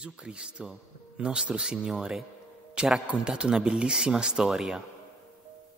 Gesù Cristo, nostro Signore, ci ha raccontato una bellissima storia.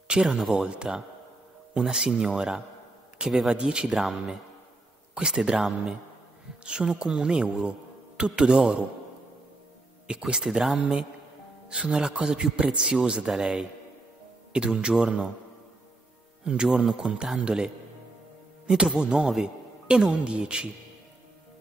C'era una volta una signora che aveva dieci dramme. Queste dramme sono come un euro, tutto d'oro. E queste dramme sono la cosa più preziosa da lei. Ed un giorno, un giorno contandole, ne trovò nove e non dieci.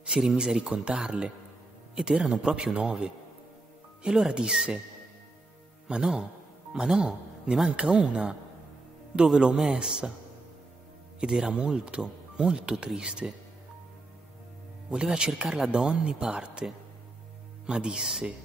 Si rimise a ricontarle ed erano proprio nove. E allora disse, ma no, ma no, ne manca una. Dove l'ho messa? Ed era molto, molto triste. Voleva cercarla da ogni parte, ma disse,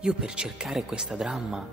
io per cercare questa dramma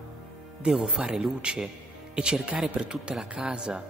devo fare luce e cercare per tutta la casa.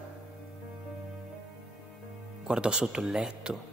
Guardò sotto il letto,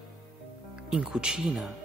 in cucina,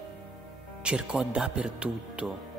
cercò dappertutto.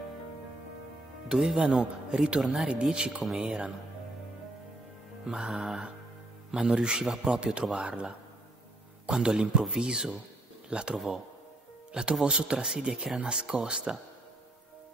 Dovevano ritornare dieci come erano, ma, ma non riusciva proprio a trovarla. Quando all'improvviso la trovò, la trovò sotto la sedia che era nascosta.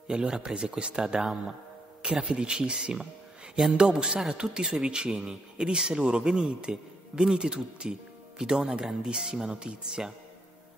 E allora prese questa dama, che era felicissima, e andò a bussare a tutti i suoi vicini e disse loro, venite, venite tutti, vi do una grandissima notizia.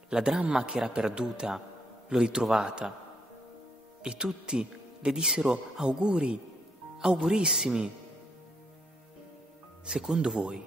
La dramma che era perduta l'ho ritrovata. E tutti le dissero auguri, augurissimi. Secondo voi,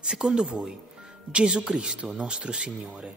secondo voi, Gesù Cristo, nostro Signore,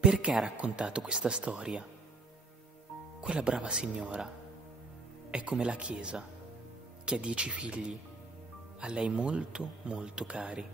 perché ha raccontato questa storia? Quella brava signora è come la Chiesa, che ha dieci figli, a lei molto, molto cari.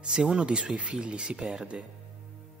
Se uno dei suoi figli si perde,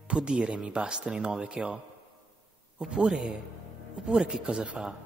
può dire mi bastano i nove che ho? Oppure, oppure che cosa fa?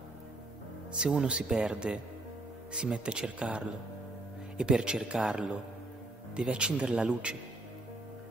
Se uno si perde, si mette a cercarlo e per cercarlo deve accendere la luce,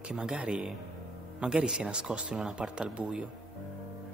che magari, magari si è nascosto in una parte al buio.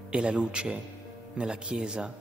E la luce nella Chiesa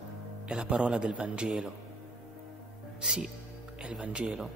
è la parola del Vangelo. Sì, è il Vangelo.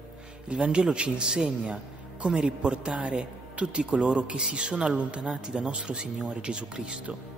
Il Vangelo ci insegna come riportare tutti coloro che si sono allontanati da nostro Signore Gesù Cristo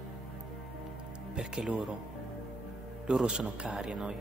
perché loro, loro sono cari a noi.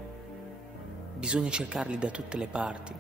Bisogna cercarli da tutte le parti.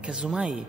Casomai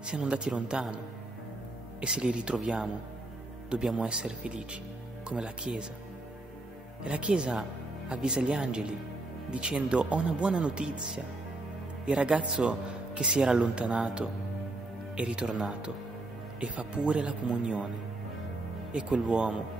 siano andati lontano e se li ritroviamo dobbiamo essere felici, come la Chiesa. E la Chiesa avvisa gli angeli dicendo ho una buona notizia. Il ragazzo che si era allontanato è ritornato e fa pure la comunione. E quell'uomo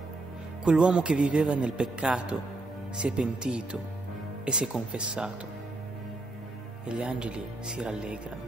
Quell'uomo che viveva nel peccato si è pentito e si è confessato. E gli angeli si rallegrano,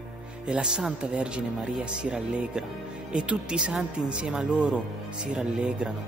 e la Santa Vergine Maria si rallegra, e tutti i santi insieme a loro si rallegrano,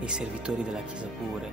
e i servitori della Chiesa pure.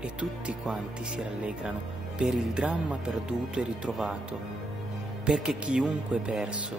E tutti quanti si rallegrano per il dramma perduto e ritrovato, perché chiunque è perso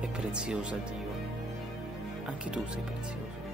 è prezioso a Dio. Anche tu sei prezioso.